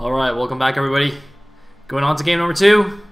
Alright, welcome back everybody. Going on to game number two.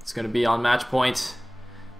It's going to be on match point.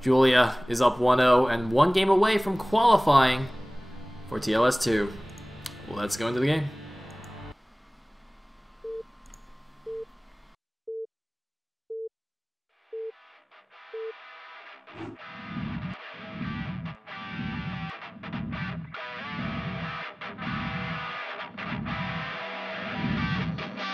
Julia is up 1-0 and one game away from qualifying for TLS2. Let's go into the game.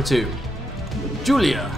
Number two. Julia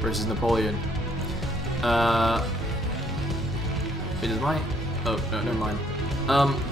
versus Napoleon. Uh, it is mine. Oh no, never mind. Um,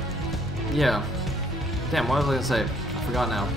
yeah. Damn, what was I gonna say? I forgot now.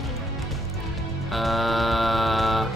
Uh,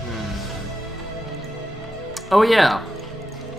hmm. Oh yeah.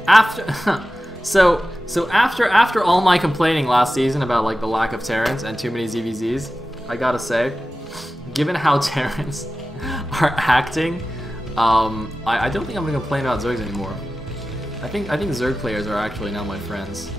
After, so so after after all my complaining last season about like the lack of Terrans and too many ZVZs, I gotta say given how Terrans are acting, um, I, I, don't think I'm gonna complain about Zergs anymore. I think I think Zerg players are actually now my friends.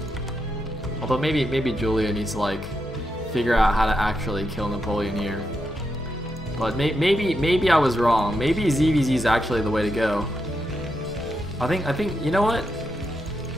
Although maybe maybe Julia needs to like figure out how to actually kill Napoleon here. But may, maybe maybe I was wrong. Maybe ZVZ is actually the way to go. I think I think you know what?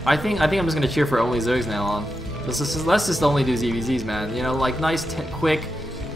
I think I think I'm just gonna cheer for only Zergs now on. Let's just let's just only do ZVZs, man. You know, like nice, quick,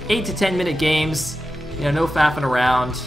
8 to 10 minute games, you know, no faffing around,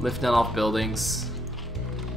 lifting off buildings.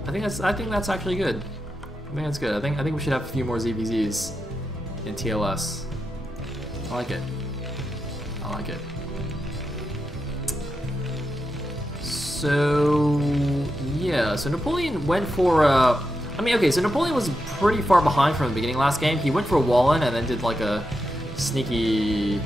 I think that's I think that's actually good. I think that's good. I think I think we should have a few more ZVZs in TLS. I like it. I like it. So yeah, so Napoleon went for uh I mean okay, so Napoleon was pretty far behind from the beginning last game. He went for a Wallen and then did like a sneaky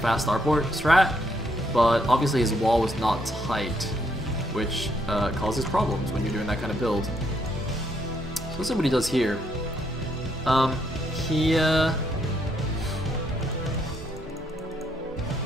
fast starport strat, but obviously his wall was not tight, which uh, causes problems when you're doing that kind of build. So let's see what he does here. Um, he, uh,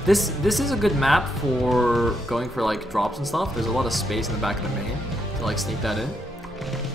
This, this is a good map for going for like drops and stuff. There's a lot of space in the back of the main to like sneak that in.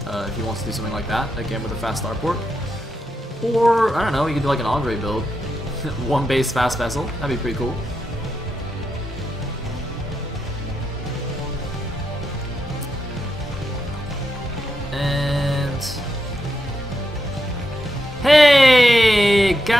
Uh, if he wants to do something like that, again with a fast starport. Or, I don't know, you could do like an Andre build. one base fast vessel. That'd be pretty cool.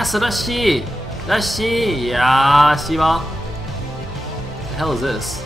Gas Rashi, Rashi, yeah, Shiva. The hell is this?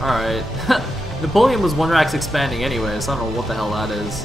All right, Napoleon was one racks expanding anyway, so I don't know what the hell that is.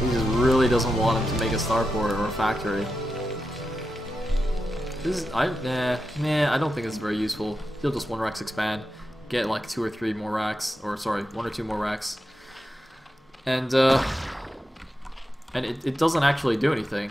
He just really doesn't want him to make a starport or a factory. This is, I, nah, nah, I don't think it's very useful. He'll just one racks expand, get like two or three more racks, or sorry, one or two more racks. And, uh, and it, it doesn't actually do anything.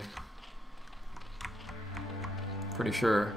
Pretty sure.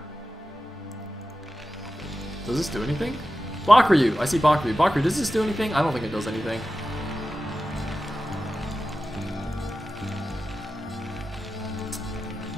Does this do anything? Bakuryu! I see Bakuryu. Bakuryu, does this do anything? I don't think it does anything.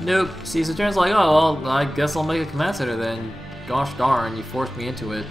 Nope. See, so Jaren's like, oh, well, I guess I'll make a command center then. Gosh darn, you forced me into it.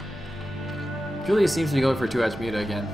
Julia seems to be going for 2-hatch Muta again.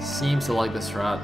Seems to like this strat.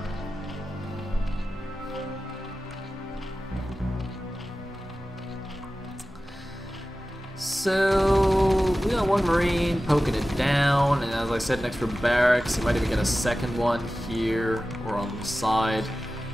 So, we got one Marine poking it down, and as I said, next for Barracks, he might even get a second one here, or on the side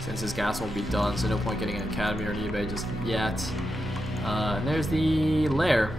since his gas won't be done, so no point getting an Academy or an eBay just yet. Uh, and there's the lair.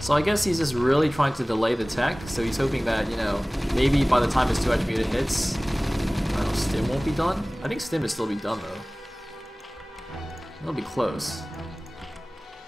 So I guess he's just really trying to delay the tech, so he's hoping that, you know, maybe by the time his 2-hatch mutant hits, I know, Stim won't be done? I think Stim will still be done, though. It'll be close.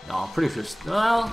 No, I'm pretty sure, well,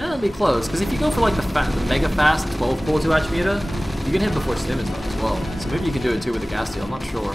yeah, it'll be close, because if you go for like the, the mega fast 12 pool 2-hatch muta, you can hit before Stim is done as well. So maybe you can do it too with the gas steal, I'm not sure.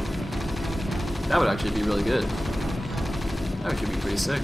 That would actually be really good. That would actually be pretty sick.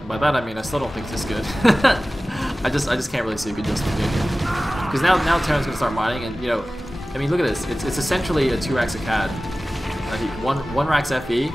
And by that I mean I still don't think this good. I just I just can't really see a good justification. Because now now Terran's gonna start mining and you know I mean look at this. It's it's essentially a two racks a CAD. Uh, one one racks FE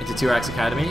into Tirax Academy,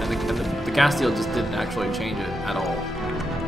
and, the, and the, the gas steal just didn't actually change it at all.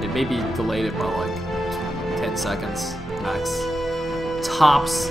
It maybe delayed it by like 10 seconds max. Tops.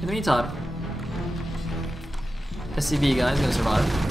In the meantime, SCV guy is gonna survive.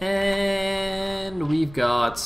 And we've got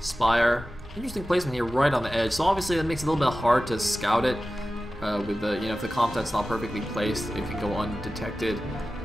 Spire. Interesting placement here, right on the edge. So obviously that makes it a little bit hard to scout it. Uh, with the, you know, if the content's not perfectly placed, it can go undetected.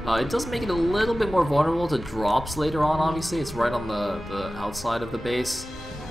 Uh, it does make it a little bit more vulnerable to drops later on, obviously. It's right on the, the outside of the base.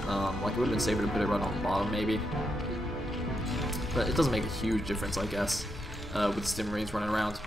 Um, like, it would have been safer to put it right on the bottom, maybe. But it doesn't make a huge difference, I guess, uh, with Stim Marines running around.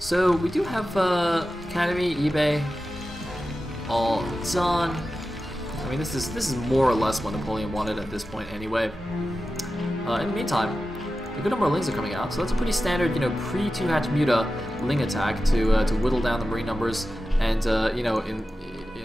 So, we do have uh, Academy, eBay, all done. I mean, this is this is more or less what Napoleon wanted at this point anyway. Uh, in the meantime, a good number of Lings are coming out, so that's a pretty standard, you know, pre-two hatch muta Ling attack to uh, to whittle down the Marine numbers, and uh, you know, in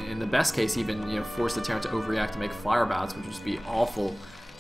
in the best case, even you know, force the Terran to overreact to make fire bats, which would just be awful,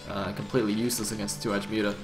uh, completely useless against two hatch muta.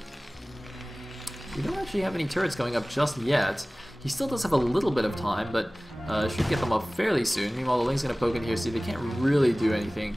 We don't actually have any turrets going up just yet. He still does have a little bit of time, but uh, should get them up fairly soon. Meanwhile, the Ling's going to poke in here, see they can't really do anything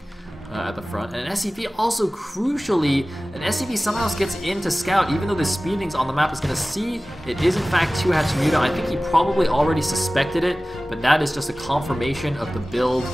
uh, at the front. And an SCV also, crucially, an SCV somehow gets in to scout, even though the speedlings on the map is going to see it is in fact 2-hatch Muta. I think he probably already suspected it, but that is just a confirmation of the build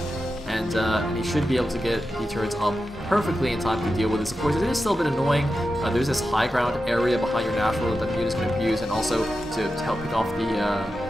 and, uh, and, he should be able to get the turrets up perfectly in time to deal with this. Of course, it is still a bit annoying. Uh, there's this high ground area behind your natural that the going to abuse, and also to, to help pick off the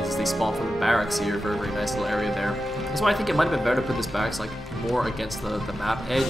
as they spawn from the barracks here. Very, very nice little area there. That's why I think it might have been better to put this barracks like more against the, the map edge,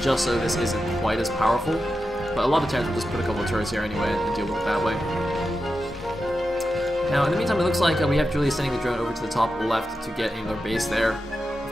just so this isn't quite as powerful. But a lot of times we'll just put a couple of turrets here anyway and deal with it that way. Now, in the meantime, it looks like uh, we have Julia sending the drone over to the top left to get another base there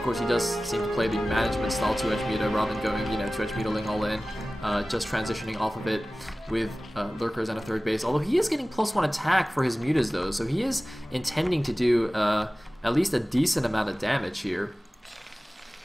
course, he does seem to play the management style 2-hatch muta rather than going, you know, 2-hatch mutaling all in. Uh, just transitioning off of it with uh, lurkers and a third base. Although he is getting plus one attack for his mutas though, so he is intending to do uh, at least a decent amount of damage here.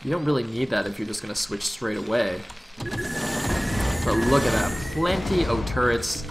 You don't really need that if you're just going to switch straight away. But look at that, plenty of turrets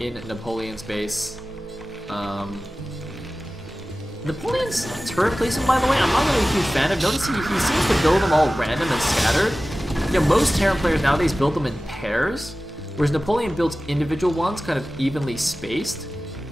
in Napoleon's base. Um, Napoleon's turret placement, by the way, I'm not really a huge fan of. Notice he, he seems to build them all random and scattered. You know, most Terran players nowadays build them in pairs, whereas Napoleon builds individual ones kind of evenly spaced,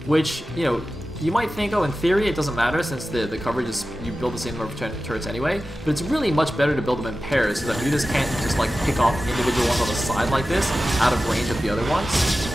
which, you know, you might think, oh, in theory it doesn't matter since the, the coverage is, you build the same number of turrets anyway, but it's really much better to build them in pairs so that you just can't just like pick off individual ones on the side like this out of range of the other ones.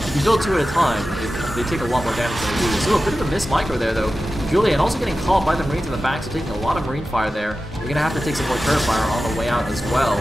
If you build two at a time, it, they take a lot more damage than they do. So a bit of a miss micro there though. Julian also getting caught by the Marines in the back, so taking a lot of Marine fire there. You're gonna have to take some more turret fire on the way out as well.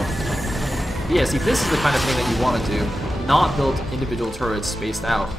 Yeah, see, this is the kind of thing that you want to do. Not build individual turrets spaced out.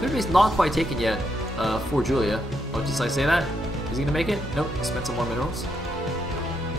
Base not quite taken yet uh, for Julia. Oh, just I say that? Is he gonna make it? Nope, spent some more minerals.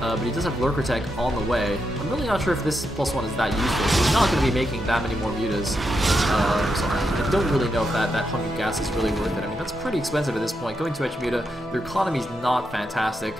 Uh, but he does have Lurker Tech on the way. I'm really not sure if this plus one is that useful. He's not going to be making that many more mutas. Uh, so I don't really know if that, that 100 gas is really worth it. I mean, that's pretty expensive at this point. Going to Edge Muta, your economy is not fantastic.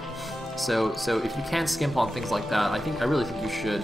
So, so if you can skimp on things like that, I think I really think you should.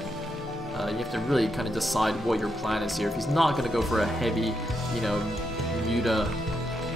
Uh, you have to really kind of decide what your plan is here. If he's not going to go for a heavy, you know, muta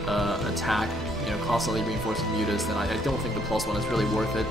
uh, attack, you know, constantly reinforcing mutas, then I, I don't think the plus one is really worth it.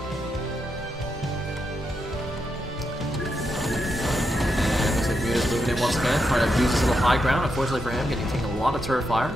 And looks like Muta's moving in once again, trying to abuse this little high ground. Unfortunately for him, getting taking a lot of turret fire.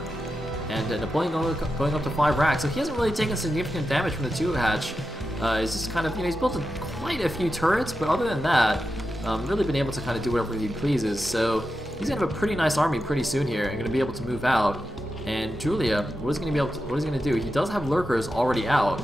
And uh, Napoleon going, going up to 5 racks. So he hasn't really taken significant damage from the 2 hatch. Uh, he's just kind of, you know, he's built quite a few turrets, but other than that, um, really been able to kind of do whatever he pleases. So he's gonna have a pretty nice army pretty soon here and gonna be able to move out. And Julia, what is gonna be able to, what is he gonna do? He does have lurkers already out.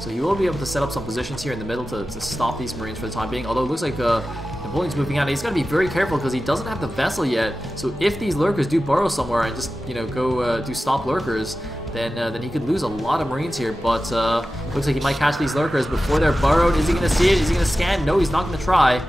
So he will be able to set up some positions here in the middle to, to stop these Marines for the time being. Although it looks like uh, Napoleon's moving out. He's got to be very careful because he doesn't have the vessel yet. So if these lurkers do burrow somewhere and just, you know, go uh, do stop lurkers, then uh, then he could lose a lot of Marines here. But uh, looks like he might catch these lurkers before they're burrowed. Is he going to see it? Is he going to scan? No, he's not going to try.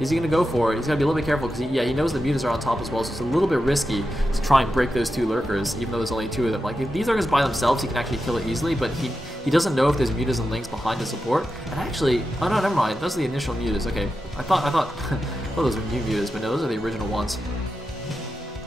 Is he going to go for it? He's got to be a little bit careful because, yeah, he knows the mutas are on top as well, so it's a little bit risky to try and break those two lurkers, even though there's only two of them. Like, if these lurkers by themselves, he can actually kill it easily, but he, he doesn't know if there's mutas and lings behind the support. And actually, oh no, never mind. Those are the initial mutas. Okay, I thought, I thought, well, those were new mutas, but no, those are the original ones.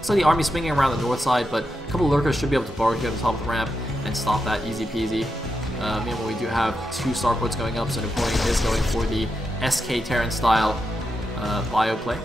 So the army swinging around the north side, but a couple lurkers should be able to here at the top of the ramp and stop that easy peasy. Uh, meanwhile, we do have two starports going up, so Napoleon is going for the SK Terran style uh, bio play.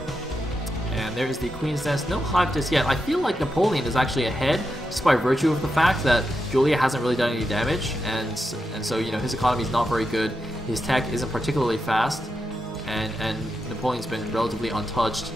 And there is the Queen's Nest. No Hive just yet. I feel like Napoleon is actually ahead just by virtue of the fact that Julia hasn't really done any damage, and and so you know his economy is not very good. His tech isn't particularly fast, and and Napoleon's been relatively untouched.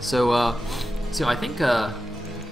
So uh, so I think uh,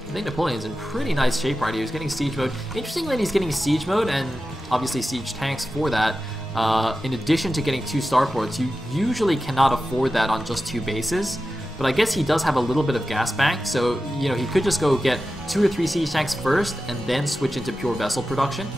I think Napoleon's in pretty nice shape right here. He's getting siege mode. Interesting that he's getting siege mode and obviously siege tanks for that. Uh, in addition to getting two starports, you usually cannot afford that on just two bases. But I guess he does have a little bit of gas bank, so you know he could just go get two or three siege tanks first and then switch into pure vessel production.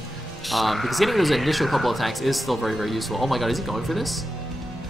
Um, because getting those initial couple of tanks is still very, very useful. Oh my god, is he going for this?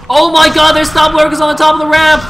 Oh my god, there's stop lurkers on the top of the ramp!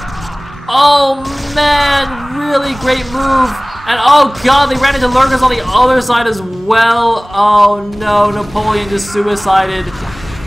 Oh man, really great move. And oh god, they ran into lurkers on the other side as well. Oh no, Napoleon just suicided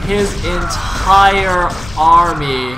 his entire army.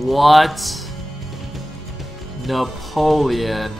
What? Napoleon.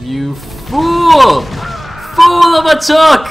You fool! Fool of a took!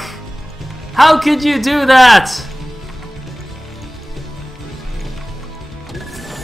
How could you do that?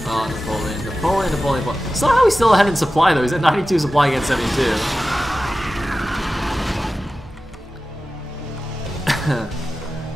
Oh, Napoleon, Napoleon, Napoleon, Napoleon. Somehow he's still ahead in supply though. He's at 92 supply against 72.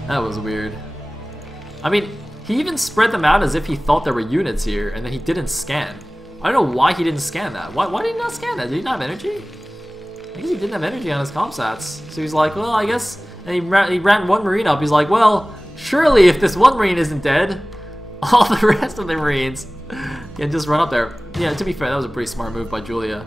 that was weird. I mean, he even spread them out as if he thought there were units here, and then he didn't scan. I don't know why he didn't scan that. Why, why did he not scan that? Did he not have energy? I guess he didn't have energy on his comsats. So he's like, well, I guess... And he ran, he ran one marine up. He's like, well, surely if this one marine isn't dead, all the rest of the marines can just run up there. Yeah, to be fair, that was a pretty smart move by Julia.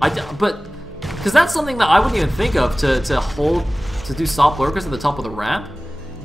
I, but, because that's something that I wouldn't even think of to, to hold, to do stop lurkers at the top of the ramp.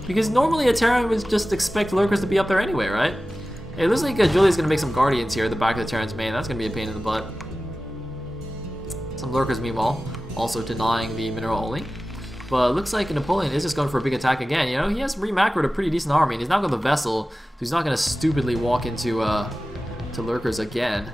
Because normally a Terran would just expect lurkers to be up there anyway, right? It looks like uh, Julia's to make some Guardians here at the back of the Terran's main. That's to be a pain in the butt. Some lurkers, meanwhile, also denying the mineral only. But it looks like Napoleon is just going for a big attack again. You know, he has remacroed a pretty decent army, and he's not going to vessel, so he's not to stupidly walk into uh, to lurkers again.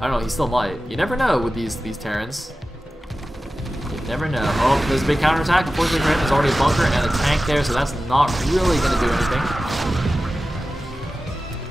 I don't know, he still might. You never know with these these Terrans. Never know. Oh, there's a big counterattack. Unfortunately for him, there's already a bunker and a tank there, so that's not really going to do anything.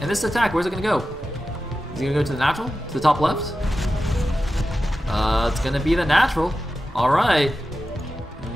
And this attack, where's it going to go? Is it going to go to the natural? To the top left? Uh, it's going to be the natural. Alright.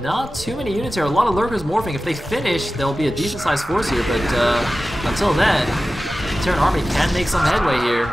Not too many units here. A lot of lurkers morphing. If they finish, there'll be a decent sized force here, but uh, until then, the Terran army can make some headway here.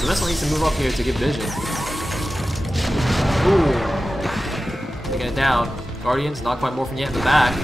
The vessel needs to move up here to get vision. Ooh. Taking it down. Guardians not quite morphing yet in the back.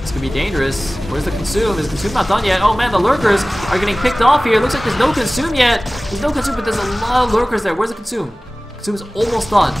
This could be dangerous. Where's the consume? Is consume not done yet? Oh man, the lurkers are getting picked off here. Looks like there's no consume yet. There's no consume, but there's a lot of lurkers there. Where's the consume? Consume's almost done.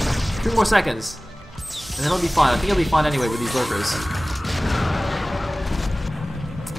Three more seconds. And then he'll be fine. I think he'll be fine anyway with these lurkers.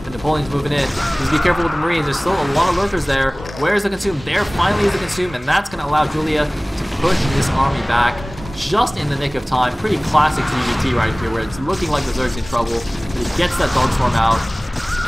The Napoleon's moving in. Just be careful with the Marines. There's still a lot of lurkers there. Where's the consume? There finally is the consume, and that's going to allow Julia to push this army back just in the nick of time. Pretty classic ZVT right here, where it's looking like the Zerg's in trouble. But he gets that Dark Swarm out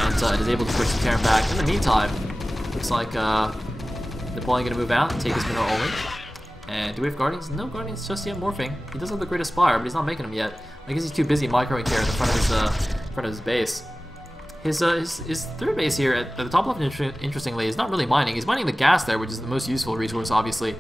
and uh, is able to push the Terran back. In the meantime, looks like uh, Napoleon going to move out and take his mineral only. And do we have Guardians? No Guardians just yet morphing. He does have the Greater Spire, but he's not making them yet. I guess he's too busy microing here in the front of his, uh, front of his base. His, uh, his, his third base here at, the top left, inter interestingly, is not really mining. He's mining the gas there, which is the most useful resource, obviously.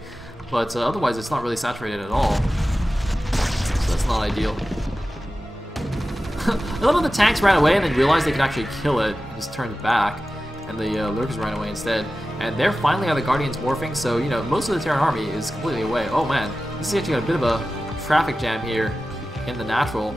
But uh, otherwise, it's not really saturated at all. So that's not ideal. I love how the tanks ran away and then realized they could actually kill it just turned back. And the uh, lurkers ran away instead. And they're finally are the Guardians morphing, so, you know, most of the Terran army is completely away. Oh, man. This is actually got a bit of a traffic jam here in the natural.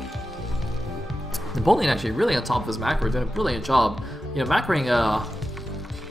Napoleon actually really on top of his macro, doing a brilliant job. You know, macroing uh,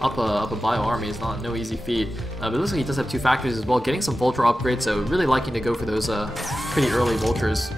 up a, up a bio army is not no easy feat. Uh, but it looks like he does have two factories as well, getting some Vulture upgrades, so really liking to go for those uh, pretty early Vultures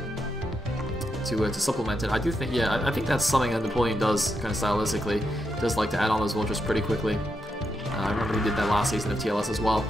to, uh, to supplement it. I do think, yeah, I, I, think that's something that Napoleon does kind of stylistically. He does like to add on those Vultures pretty quickly. Uh, I remember he did that last season of TLS as well.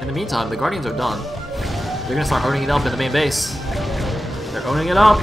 In the meantime, the Guardians are done. They're gonna start owning it up in the main base. They're owning it up.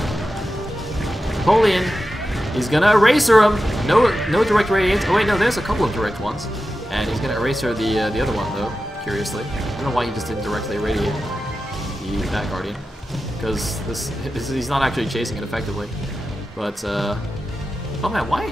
Napoleon, is gonna eraser him. No, no direct radiance. Oh wait, no, there's a couple of direct ones. And he's gonna eraser the uh, the other one though, curiously. I don't know why he just didn't directly irradiate the that Guardian. Because this, this he's not actually chasing it effectively. But uh Oh man, why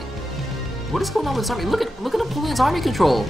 what is going on with this army? Look at look at Napoleon's army control.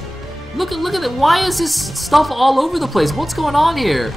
Look at look at it. Why is this stuff all over the place? What's going on here?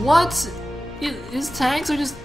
What? His tanks are just.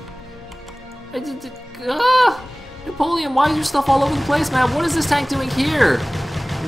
Ah! Napoleon, why is your stuff all over the place, man? What is this tank doing here?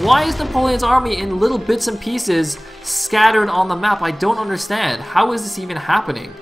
Why is Napoleon's army in little bits and pieces scattered on the map? I don't understand. How is this even happening?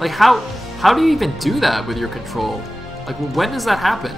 Like, how how do you even do that with your control? Like, when does that happen?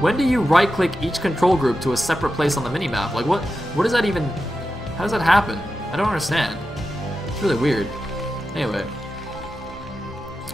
When do you right-click each control group to a separate place on the minimap? Like, what what does that even... How does that happen? I don't understand. It's really weird. Anyway.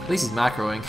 At least he's macroing.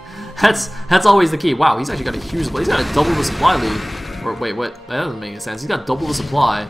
that's that's always the key. Wow, he's actually got a huge... supply. He's got a double the supply lead. Or wait, what? That doesn't make any sense. He's got double the supply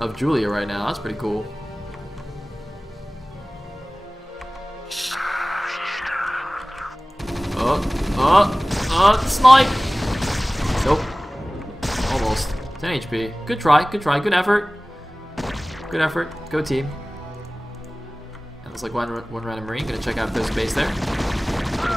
of Julia right now. That's pretty cool. Uh, uh, uh, snipe! Nope. Almost. 10 HP. Good try, good try, good effort. Good effort. Go team. And looks like one, one random marine. Gonna check out a base there.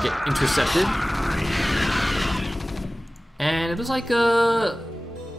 Get intercepted. And it looks like uh,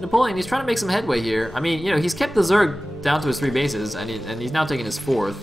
Napoleon, he's trying to make some headway here. I mean, you know, he's kept the Zerg down to his three bases, and, he, and he's now taking his fourth.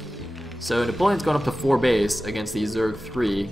So Napoleon's gone up to four base against the Zerg 3,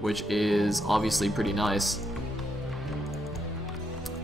which is obviously pretty nice.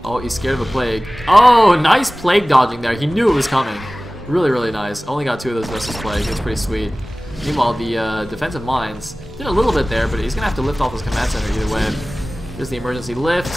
Oh, he's scared of a plague. Oh, nice plague dodging there. He knew it was coming. Really, really nice. Only got two of those versus plague. It's pretty sweet. Meanwhile, the uh, defensive mines did a little bit there, but he's going to have to lift off his command center either way. There's the emergency lift.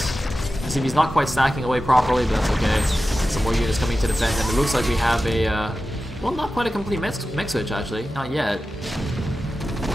See if he's not quite stacking away properly, but that's okay. Some more units coming to defend, and it looks like we have a, uh, well, not quite a complete mix, mix switch, actually. Not yet.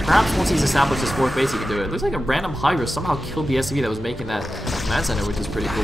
Perhaps once he's established his fourth base, he can do it. Looks like a random Hydra somehow killed the SCV that was making that command center, which is pretty cool.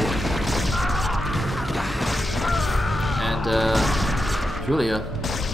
And, uh, Julia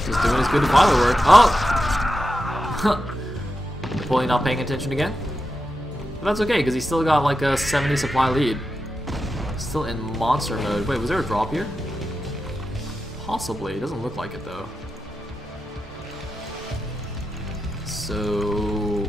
just doing his good defiler work. Oh! Napoleon not paying attention again? But that's okay, because he's still got like a 70 supply lead. Still in monster mode. Wait, was there a drop here? Possibly. It doesn't look like it, though. So...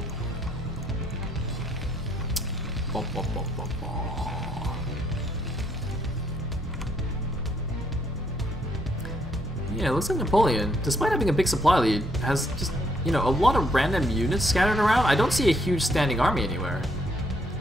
Yeah, it looks like Napoleon, despite having a big supply lead, has just, you know, a lot of random units scattered around. I don't see a huge standing army anywhere.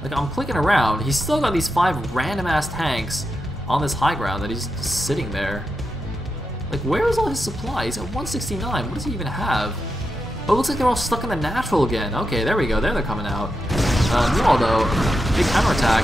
Like, I'm clicking around, he's still got these five random-ass tanks on this high ground that he's just sitting there. Like, where is all his supply? He's at 169. What does he even have? Oh, it looks like they're all stuck in the natural again. Okay, there we go. There they're coming out. Uh, meanwhile, though, big counterattack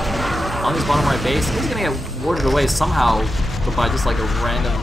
on this bottom right base. He's gonna get warded away somehow, but by just like a random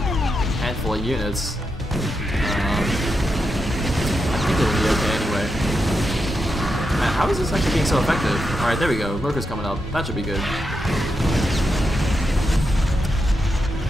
handful of units. I think it'll be okay anyway. Man, how is this actually being so effective? Alright, there we go. Lurker's coming up. That should be good.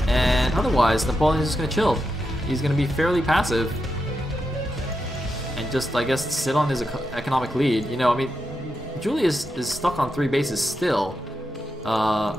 And otherwise, Napoleon's just gonna chill. He's gonna be fairly passive. And just, I guess, sit on his economic lead. You know, I mean, Julius is stuck on three bases still. Uh,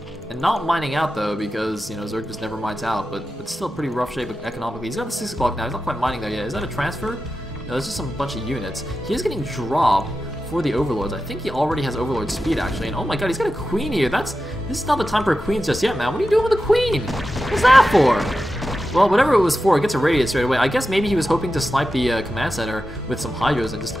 and not mining out though, because, you know, Zerg just never mines out, but, but still pretty rough shape economically. He's got the 6 o'clock now, he's not quite mining there yet. Is that a transfer? No, there's just some bunch of units. He is getting drop for the Overlords. I think he already has Overlord speed actually, and oh my god, he's got a Queen here. That's, this is not the time for Queens just yet, man. What are you doing with a Queen? What's that for? Well, whatever it was for, it gets a irradiated straight away. I guess maybe he was hoping to snipe the uh, command center with some Hydras and just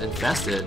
infest it.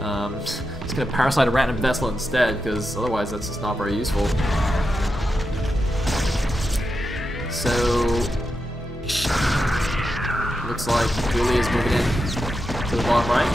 Um, he's gonna parasite a random vessel instead, because otherwise that's just not very useful. So, looks like Julie is moving in to the bottom right.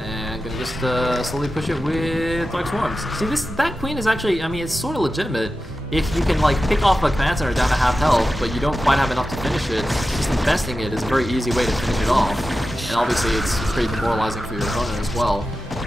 And gonna just uh, slowly push it with Dark Swarms. See, this that queen is actually, I mean, it's sort of legitimate if you can like pick off a command center down to half health, but you don't quite have enough to finish it. Just infesting it is a very easy way to finish it off. And obviously, it's pretty demoralizing for your opponent as well.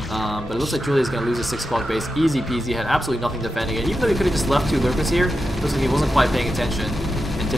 Um, but it looks like Julia's going to lose a 6 o'clock base. Easy peasy, had absolutely nothing defending it. Even though he could have just left two lurkers here, looks like he wasn't quite paying attention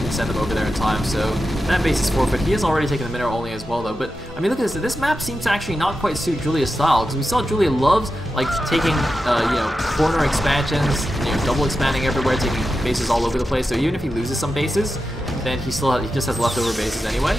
didn't send them over there in time, so that base is forfeit. He has already taken the mineral only as well, though. But I mean, look at this. This map seems to actually not quite suit Julia's style because we saw Julia loves like taking uh, you know corner expansions, you know double expanding everywhere, taking bases all over the place. So even if he loses some bases, then he still has, he just has leftover bases anyway.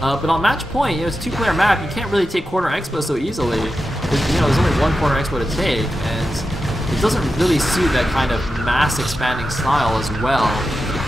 Uh, but on match point, you know, it's a two-player map. You can't really take corner expo so easily. You know, there's only one corner expo to take, and it doesn't really suit that kind of mass expanding style as well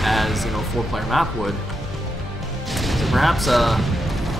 as you know four-player map would. So perhaps, uh,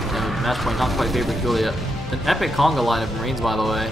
you know, match point not quite favoring Julia. An epic conga line of Marines, by the way.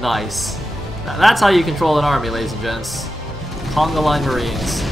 nice. That's how you control an army, ladies and gents. Conga line Marines.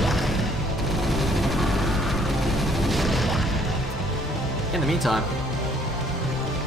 In the meantime,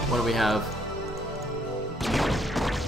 what do we have?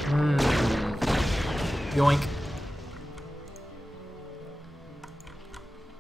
Hmm. Yoink.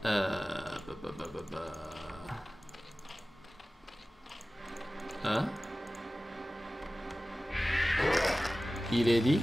Uh. Bu -bu -bu -bu. Huh? E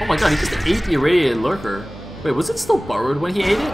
Oh my god, he just ate the irradiated lurker. Wait, was it still burrowed when he ate it?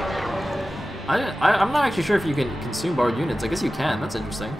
I, I, am not actually sure if you can consume burrowed units. I guess you can. That's interesting.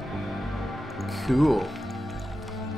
Cool.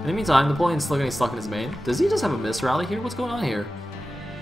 In the meantime, Napoleon's still getting stuck in his main. Does he just have a miss rally here? What's going on here?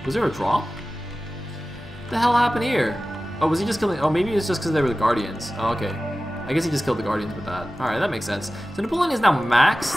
Was there a drop? What the hell happened here? Oh, was he just killing... Oh, maybe it's just because they were the Guardians. Oh, okay. I guess he just killed the Guardians with that. Alright, that makes sense. So Napoleon is now maxed,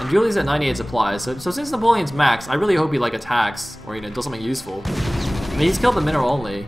and Julie's at 98 supplies. So, so since Napoleon's maxed, I really hope he, like, attacks, or, you know, does something useful. I mean, he's killed the mineral only.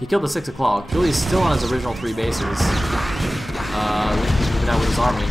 He killed the 6 o'clock. Julie's still on his original three bases. Uh, he's moving out with his army.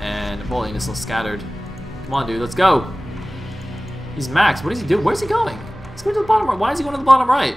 And Napoleon is still scattered. Come on, dude, let's go! He's maxed. What is he doing? Where's he going? He's going to the bottom right. Why is he going to the bottom right?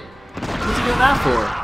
What's he doing that for?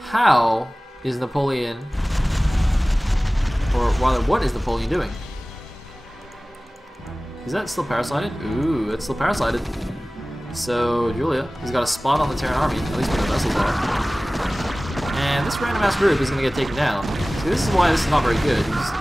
How is Napoleon, or rather, what is Napoleon doing? Is that still parasited? Ooh, it's still parasited. So, Julia, he's got a spot on the Terran army, at least where the vessels are. And this random ass group is going to get taken down. See, this is why this is not very good. You just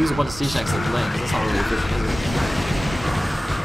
use a bunch of siege tanks like lane, because that's not really efficient?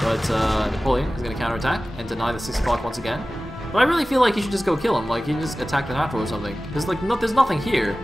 But uh, Napoleon is going to counterattack and deny the 6 o'clock once again. But I really feel like he should just go kill him. Like, he just attack the natural or something. Because, like, no, there's nothing here.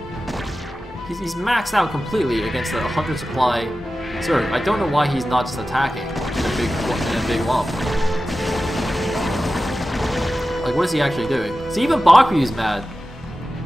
He's, he's maxed out completely against the 100 supply Sir, I don't know why he's not just attacking in a big, in a big lump. Like, what is he actually doing? See, even Bakuryu's mad.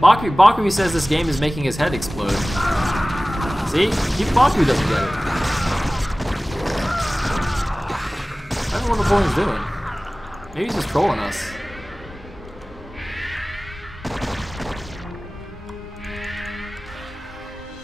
Bakuryu, Bakuryu says this game is making his head explode. See? Even Bakuryu doesn't get it. I don't know what the Napoleon's doing. Maybe he's just trolling us.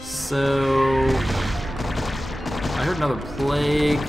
So... I heard another plague.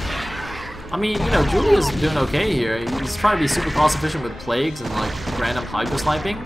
I mean, you know, Julia's doing okay here. He's trying to be super cost efficient with plagues and like random hydra sniping.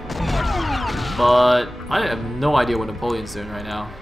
But I have no idea what Napoleon's doing right now.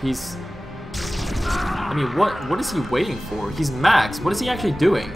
He's I mean, what what is he waiting for? He's max. What is he actually doing?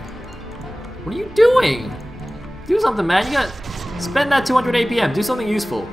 What are you doing? Do something, man. You got spend that 200 APM. Do something useful.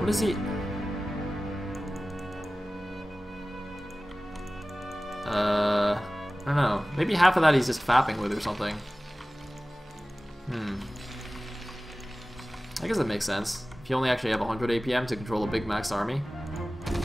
What is he? Uh, I don't know. Maybe half of that he's just fapping with or something. Hmm. I guess that makes sense. If you only actually have 100 APM to control a big max army,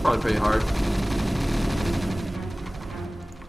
probably pretty hard.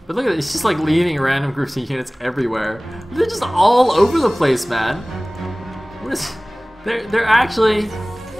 But look at it, it's just like leaving random groups of units everywhere. They're just all over the place, man. What is... They're, they're actually...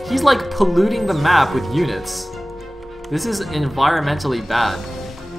He's like polluting the map with units. This is environmentally bad.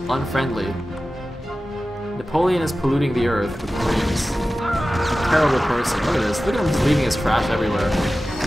Unfriendly. Napoleon is polluting the earth with marines. Terrible person. Look at this. Look at him just leaving his trash everywhere.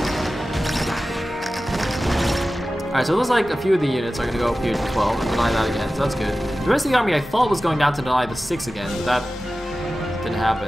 Alright, so it looks like a few of the units are going to go up here to 12 and deny that again, so that's good. The rest of the army I thought was going down to deny the 6 again, but that didn't happen.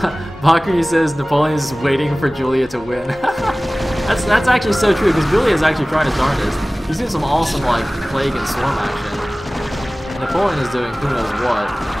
Bakuryu says Napoleon is waiting for Julia to win. that's that's actually so true, because Julia is actually trying his darndest. He's doing some awesome, like, Plague and Swarm action. Napoleon is doing who knows what.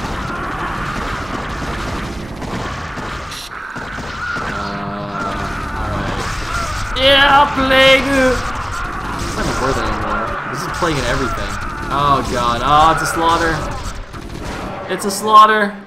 Yeah, Plague! It's not even worth it anymore. This is Plague in everything. Oh god. Oh, it's a slaughter. It's a slaughter.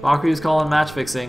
Baku's calling match fixing.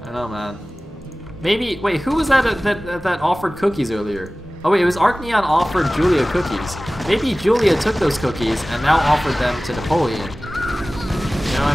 I don't know, man. Maybe, wait, who was that that, that offered cookies earlier? Oh wait, it was Arcneon offered Julia cookies. Maybe Julia took those cookies and now offered them to Napoleon.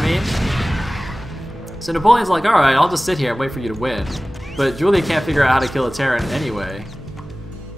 Mean? So Napoleon's like, alright, I'll just sit here and wait for you to win. But Julia can't figure out how to kill a Terran anyway.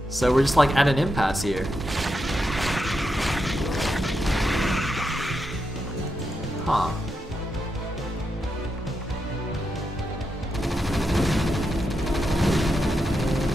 So we're just like at an impasse here. Huh.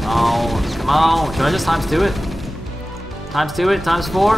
Oh, come on. Should I just times two it? Times two it, times four?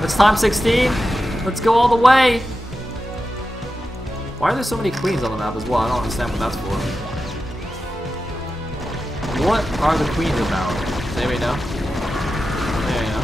Let's time 16. Let's go all the way. Why are there so many queens on the map as well? I don't understand what that's for. What are the queens about? Does anybody know? Anybody know?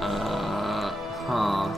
Uh, huh.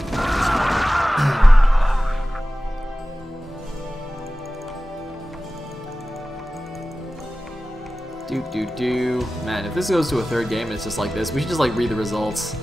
Do do do. Man, if this goes to a third game and it's just like this, we should just like read the results.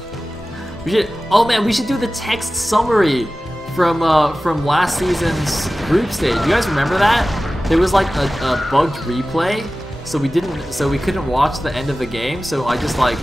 We should. Oh man, we should do the text summary from uh from last season's group stage. You guys remember that? There was like a, a bugged replay, so we didn't, so we couldn't watch the end of the game. So I just like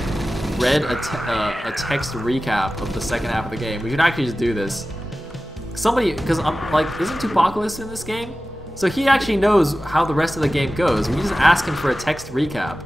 read a, te uh, a text recap of the second half of the game. We should actually just do this. Somebody, because I'm like, isn't Tupacalypse in this game? So he actually knows how the rest of the game goes. We just ask him for a text recap.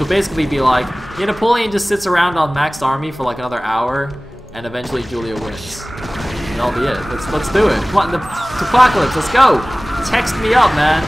Will basically be like, yeah, Napoleon just sits around on maxed army for like another hour, and eventually Julia wins. And that'll be it. Let's let's do it. Come on, the Tupacalypse, let's go! Text me up, man.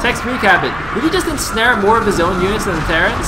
Text recap it. Did he just ensnare more of his own units than the Terrans?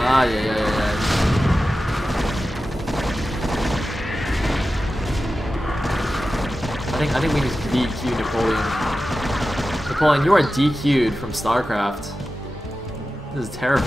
Ah, yeah, yeah, yeah. I think I think we need to DQ Napoleon. Napoleon, you are DQ'd from StarCraft. This is terrible.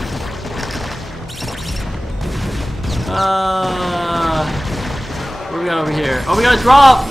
Uh, what do we got over here? Oh, we got a drop!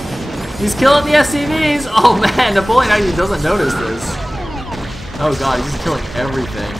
He's killing the SCVs! Oh man, Napoleon actually doesn't notice this. Oh god, he's just killing everything.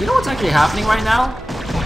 You know what's actually happening right now?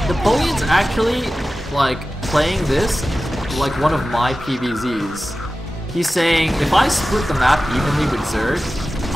Napoleon's actually, like, playing this like one of my PVZs. He's saying, if I split the map evenly with Zerg,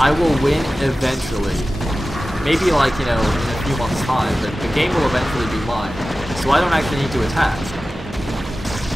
I will win eventually. Maybe like, you know, in a few months time, but the game will eventually be mine. So I don't actually need to attack.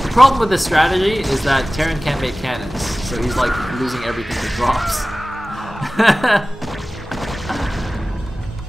The problem with this strategy is that Terran can't make cannons, so he's like losing everything to drops.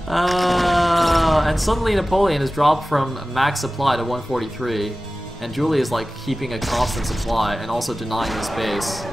uh, and suddenly Napoleon has dropped from max supply to 143. And Julie is like keeping a constant supply and also denying his base.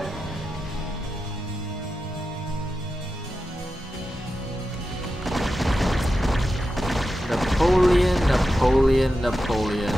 Napoleon, Napoleon, Napoleon.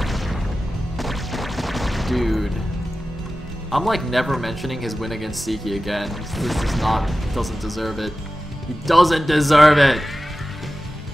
Dude. I'm like never mentioning his win against Siki again. This is not, doesn't deserve it. He doesn't deserve it!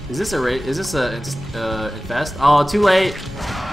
Is this a rate? Is this a uh, infest? Oh, too late!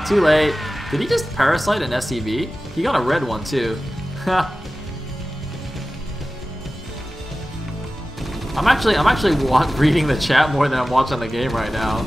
Too late! Did he just parasite an SCV? He got a red one too. I'm actually I'm actually reading the chat more than I'm watching the game right now.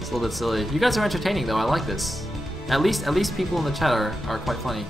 It's a little bit silly. You guys are entertaining though. I like this. At least at least people in the chat are, are quite funny.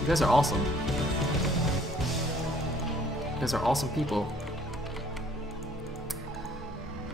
You guys are awesome. You guys are awesome people.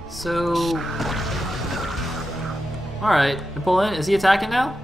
So Alright, Napoleon, is he attacking now?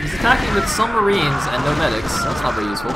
He's attacking with some marines and no medics. That's not very useful.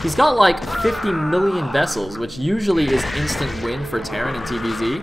He's got like 50 million vessels, which usually is instant win for Terran and TVZ,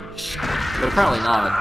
but apparently not.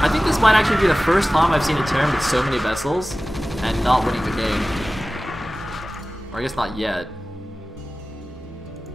I think this might actually be the first time I've seen a Terran with so many vessels and not winning the game. Or I guess not yet.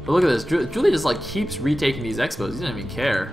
But look at this, Julie just like keeps retaking these expos, he doesn't even care.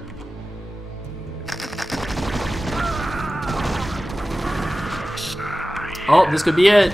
Oh, this could be it.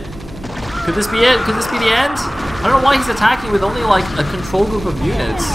Could this be it? Could this be the end? I don't know why he's attacking with only like a control group of units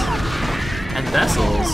and vessels.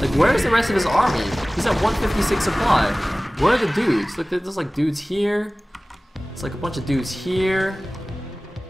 Like, where's the rest of his army? He's at 156 supply. Where are the dudes? Look, there's like dudes here. It's like a bunch of dudes here.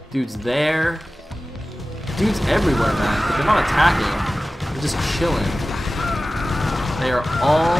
Dudes there. Dudes everywhere, man. But they're not attacking. They're just chilling. They are all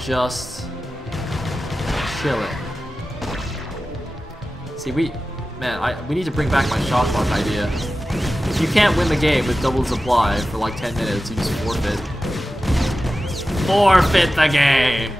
just chilling. See, we, man, I, we need to bring back my shot clock idea. If you can't win the game with double supply for like 10 minutes, you just forfeit. Forfeit the game!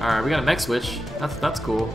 Alright, we got a mech switch. That's that's cool.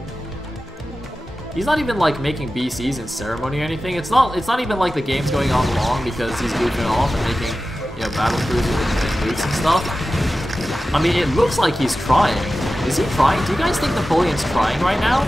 He's not even like making BCs in ceremony or anything. It's not it's not even like the game's going on long because he's goofing off and making, you know, battle cruisers and loots and stuff. I mean, it looks like he's trying. Is he trying? Do you guys think Napoleon's trying right now?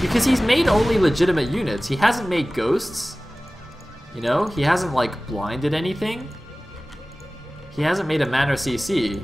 Because he's made only legitimate units. He hasn't made ghosts. You know, he hasn't like blinded anything. He hasn't made a Manor CC.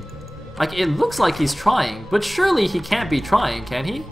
Like, it looks like he's trying, but surely he can't be trying, can he?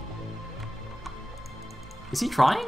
Is he trying?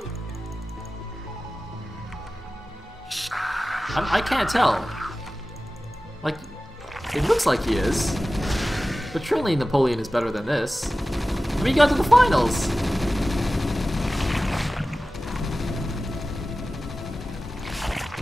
I'm, I can not tell. Like, it looks like he is. But surely Napoleon is better than this. We got to the finals!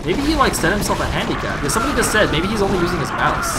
Maybe he like set himself a handicap. Yeah, somebody just said maybe he's only using his mouse.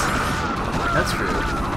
That's true.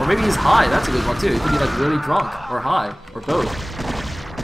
Or maybe he's high. That's a good one too. He could be like really drunk or high or both.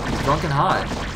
He's drunk and high.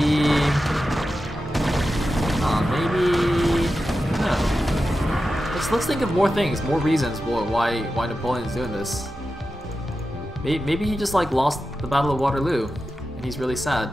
Maybe. Uh, maybe. No. Let's let's think of more things, more reasons why why Napoleon's doing this. Maybe, maybe he just like lost the Battle of Waterloo and he's really sad.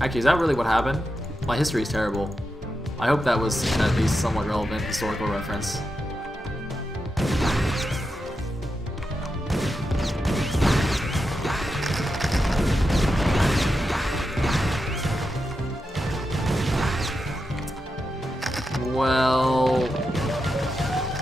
Actually, is that really what happened? My history is terrible. I hope that was at least somewhat relevant historical reference.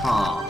Huh.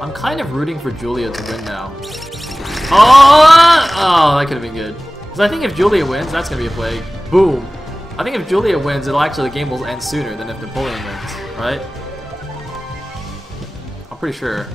I'm kind of rooting for Julia to win now. Oh! Oh, that could have been good. Because I think if Julia wins, that's going to be a plague. Boom. I think if Julia wins, it'll actually, the game will end sooner than if Napoleon wins, right? I'm pretty sure.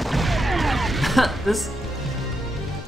this...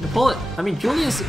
Napoleon... I mean, Julia's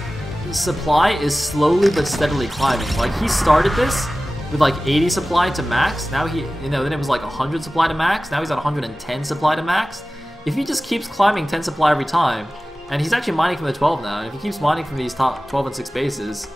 supply is slowly but steadily climbing. Like, he started this with like 80 supply to max. Now he, you know, then it was like 100 supply to max. Now he's at 110 supply to max. If he just keeps climbing 10 supply every time, and he's actually mining from the 12 now, and if he keeps mining from these top 12 and 6 bases,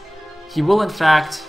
he will in fact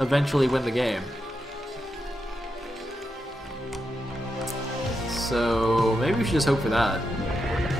eventually win the game. So maybe we should just hope for that.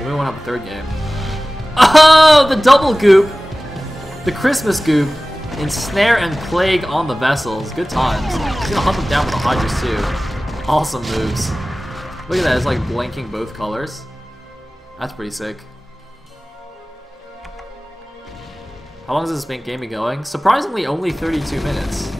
We want to have a third game. Oh, the double goop! The Christmas goop. Ensnare and Plague on the vessels. Good times. He's gonna hunt them down with the Hydras too. Awesome moves. Look at that, it's like blanking both colors. That's pretty sick. How long has this been game going? Surprisingly, only 32 minutes.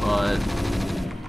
But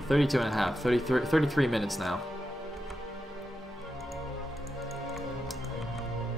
32 and a half, 33, 33 minutes now.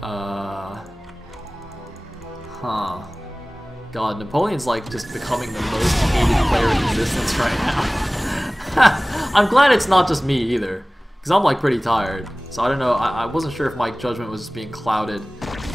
Uh, huh. God, Napoleon's like just becoming the most hated player in existence right now. I'm glad it's not just me either, because I'm like pretty tired. So I don't know, I, I, wasn't sure if my judgment was just being clouded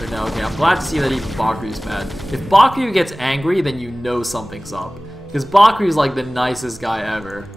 or no. Okay, I'm glad to see that even Bakuryu's mad. If Bakuryu gets angry, then you know something's up. Because Bakuryu's like the nicest guy ever.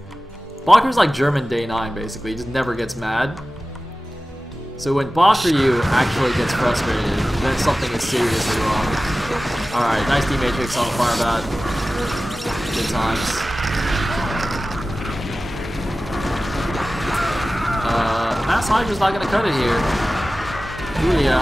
Bakuryu's like German Day 9 basically, he just never gets mad. So when Bakuryu actually gets frustrated, then something is seriously wrong. Alright, nice D-Matrix on Fire Bat. Good times. Uh, Mass Hydra's not gonna cut it here. Julia.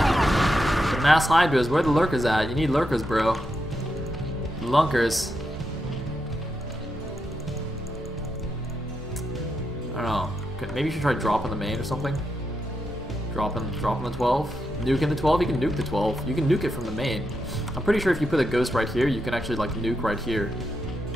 The Mass Hydras, where the Lurkers at? You need Lurkers, bro. Lunkers. I don't know. Maybe you should try dropping the main or something. Dropping, dropping the 12. Nuke Nuking the 12, you can nuke the 12. You can nuke it from the main. I'm pretty sure if you put a ghost right here, you can actually like nuke right here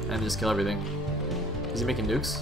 and just kill everything. Is he making nukes?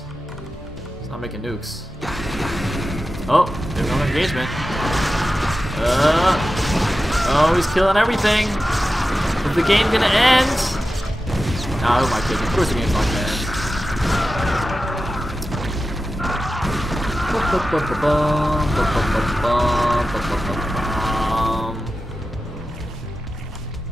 He's not making nukes. Oh, there's no engagement. Uh, oh, he's killing everything. Is the game gonna end? Nah, who am I kidding? Of course the game's not gonna end.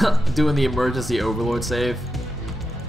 Doing the emergency overlord save.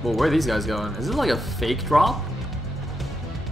Well, where are these guys going? Is this like a fake drop?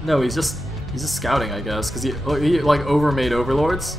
No, he's just he's just scouting, I guess, because he, oh, he like overmade overlords.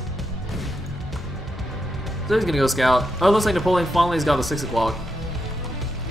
So he's gonna go scout. Oh, looks like Napoleon finally has got the six o'clock.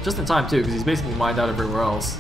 Just in time too, because he's basically mined out everywhere else.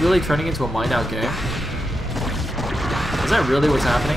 Really turning into a mined out game? Is that really what's happening?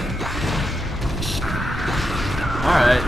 Alright.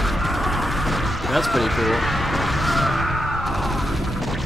That's pretty cool.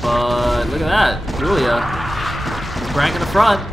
But look at that. Julia. He's cranking the front.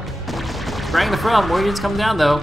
Cranking the front. More units coming down though.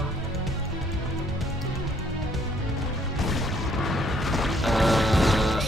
Uh,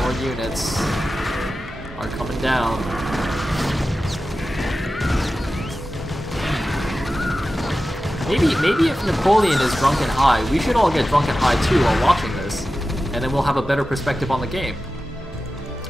more units are coming down. Maybe, maybe if Napoleon is drunk and high, we should all get drunk and high too while watching this, and then we'll have a better perspective on the game.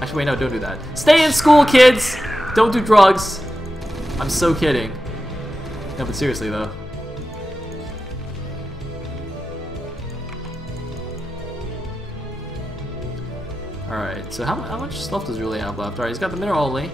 Actually, wait, no, don't do that. Stay in school, kids! Don't do drugs! I'm so kidding. No, but seriously, though. Alright, so how, how much stuff does Julia have left? Alright, he's got the mineral only.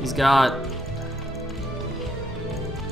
He's got...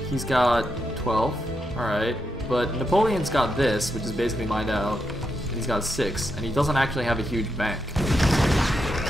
He's got 12. Alright. But Napoleon's got this, which is basically mined out. And he's got 6. And he doesn't actually have a huge bank.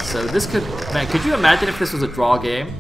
So this could... Man, could you imagine if this was a draw game?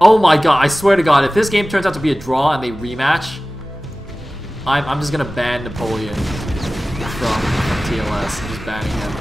Oh my god, I swear to god, if this game turns out to be a draw and they rematch, I'm, I'm just gonna ban Napoleon from, from TLS. I'm just banning him.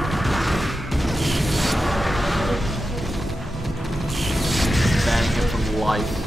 Banning him from life.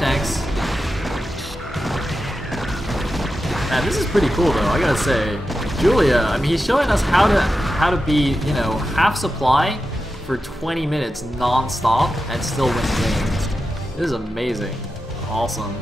Tanks. Man, this is pretty cool though, I gotta say. Julia, I mean he's showing us how to how to be, you know, half supply for 20 minutes non-stop and still win games. This is amazing. Awesome.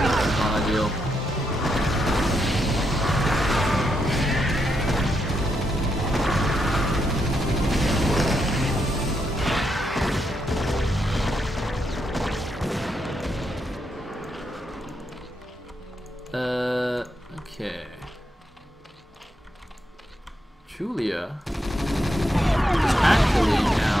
Julia is actually now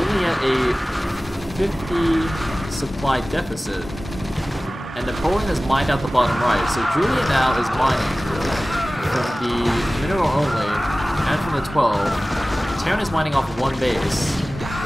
only at a 50 supply deficit. And Napoleon has mined out the bottom right. So Julia now is mining from the mineral only and from the 12. Terran is mining off one base.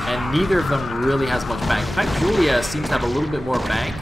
And neither of them really has much bank. In fact, Julia seems to have a little bit more bank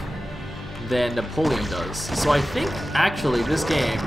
than Napoleon does. So I think actually this game,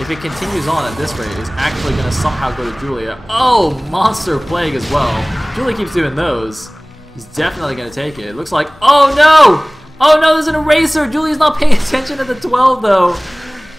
if it continues on at this rate, is actually going to somehow go to Julia. Oh, Monster Plague as well. Julia keeps doing those. He's definitely going to take it. It looks like, oh no! Oh no, there's an eraser! Julia's not paying attention to the 12 though.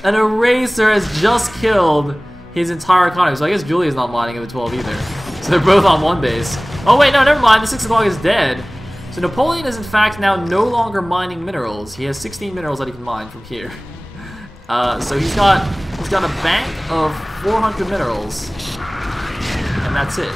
An eraser has just killed his entire economy. So I guess Julia's not mining in the 12 either. So they're both on one base. Oh wait, no, never mind. The 6 o'clock is dead. So Napoleon is in fact now no longer mining minerals. He has 16 minerals that he can mine from here. Uh, so he's got he's got a bank of 400 minerals, and that's it.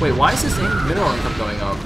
Wait, why is his mineral income going up?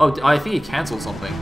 Oh, I think he canceled something.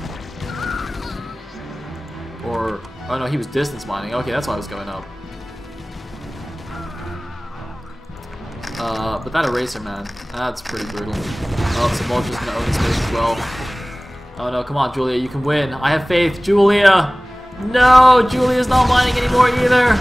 Or, oh no, he was distance mining. Okay, that's why it was going up. Uh, but that eraser, man, that's pretty brutal. Oh, Sabol's just gonna own his space as well. Oh no, come on, Julia, you can win. I have faith, Julia! No, Julia's not mining anymore either!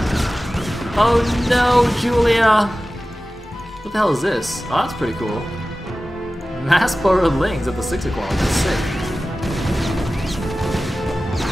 Oh no, Julia! What the hell is this? Oh, that's pretty cool. Mass burrowed lings at the 6 o'clock. That's sick.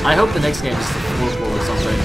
I hope the next game is 4 pool or something.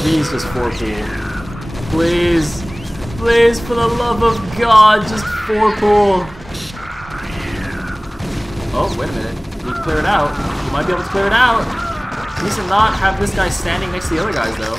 Please just 4 pool. Please. Please, for the love of God, just 4 pool. Oh, wait a minute. To clear it out. You might be able to clear it out. Needs to not have this guy standing next to the other guys, though.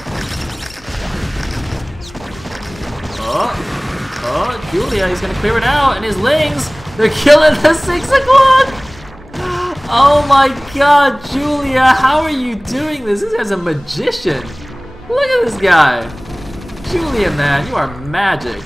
Oh. Oh, Julia, he's gonna clear it out, and his lings, they're killing the 6 o'clock! Oh my god, Julia, how are you doing this? This guy's a magician. Look at this guy. Julia, man, you are magic.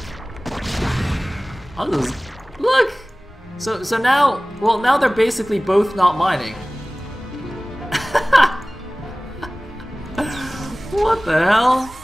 I'll just, look. So, so now, well, now they're basically both not mining. what the hell?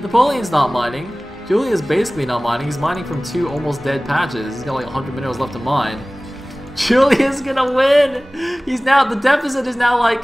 Napoleon's not mining. Julia's basically not mining. He's mining from two almost dead patches. He's got like 100 minerals left to mine. Julia's gonna win! He's now, the deficit is now like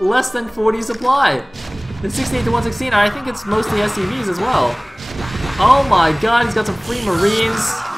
less than 40 supply. It's 68 to 116, I think it's mostly SCVs as well. Oh my god, he's got some free marines.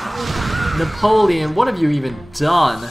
Napoleon, what have you even done?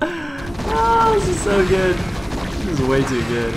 oh, this is so good. This is way too good.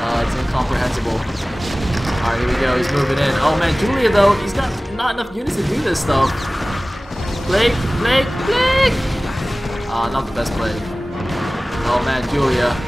Uh, it's incomprehensible. Alright, here we go. He's moving in. Oh man, Julia though, he's got not enough units to do this stuff. Blake, Blake, Blake! Ah, uh, not the best play. Oh man, Julia.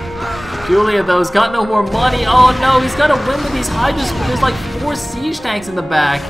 Julia though has got no more money. Oh no, he's got to win with these Hydras. There's like four siege tanks in the back.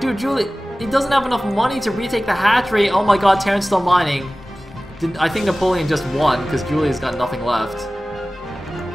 Dude, Julia, he doesn't have enough money to retake the hatchery. Oh my god, Terran's still mining. Did, I think Napoleon just won because Julia's got nothing left.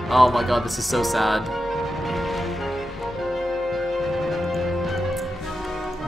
Oh my god, this is so sad.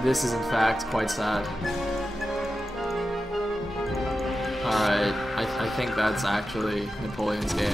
This is in fact quite sad. Alright, I, I think that's actually Napoleon's game.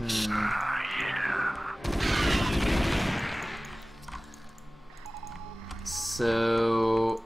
Hmm. So...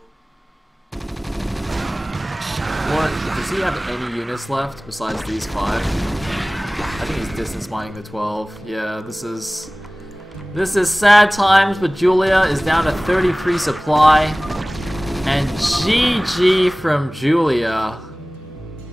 What? Does he have any units left besides these five? I think he's distance mining the 12. Yeah, this is... This is sad times, but Julia is down to 33 supply. And GG from Julia.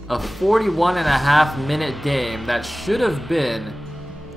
A 41 and a half minute game that should have been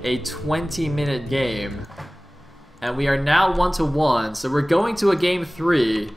a 20 minute game. And we are now 1 to 1, so we're going to a game 3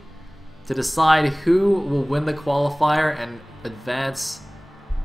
to decide who will win the qualifier and advance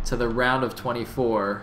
to the round of 24.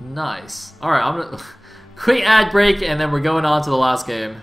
Nice. Alright, I'm gonna... Quick ad break, and then we're going on to the last game.